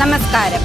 നമസ്കാരം.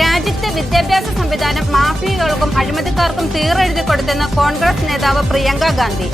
രാജ്യത്തെ വിദ്യാഭ്യാസ സംവിധാനം മാഫിയകൾക്കും അഴിമതിക്കാർക്കും തീറെഴുതി കൊടുത്തെന്ന് കോൺഗ്രസ് നേതാവ് പ്രിയങ്ക ഗാന്ധി.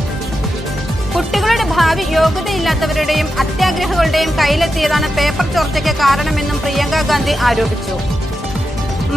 കുട്ടികളുടെ ഭാവി യോഗ്യതയില്ലാത്തവരുടെയും അത്യാഗ്രഹികളുടെയും കയ്യിലെത്തിയതാണ് പേപ്പർ ചോർച്ചയ്ക്ക് കാരണമെന്നും പ്രിയങ്ക ഗാന്ധി ആരോപിച്ചു.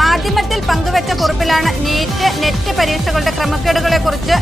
മാധ്യമത്തിൽ പങ്കുവച്ച കുറിപ്പിലാണ് നീറ്റ് നെറ്റ് പരീക്ഷകളുടെ ക്രമക്കേടുകളെക്കുറിച്ച്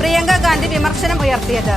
പ്രിയങ്ക ഗാന്ധി വിമർശനം ഉയർത്തിയത്.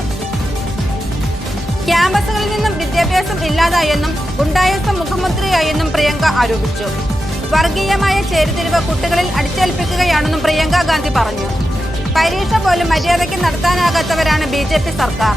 ക്യാമ്പസുകളിൽ നിന്നും വിദ്യാഭ്യാസം ഇല്ലാതായെന്നും ഗുണ്ടായസം പ്രിയങ്ക ആരോപിച്ചു. വർഗീയമായ ചേരിതിരിവ് കുട്ടികളിൽ അടിച്ചേൽപ്പിക്കുകയാണെന്നും പ്രിയങ്ക ഗാന്ധി പറഞ്ഞു. പരീക്ഷ പോലും മര്യാദയ്ക്ക് നടത്താനാകാത്തവരാണ് ബി ജെ പി സർക്കാർ.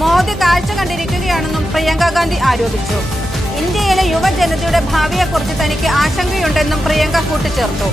മോദി കാഴ്ച കണ്ടിരിക്കുകയാണെന്നും പ്രിയങ്ക ഗാന്ധി ആരോപിച്ചു. ഇന്ത്യയിലെ യുവജനതയുടെ ഭാവിയെക്കുറിച്ച് തനിക്ക് ആശങ്കയുണ്ടെന്നും പ്രിയങ്ക കൂട്ടിച്ചേർത്തു.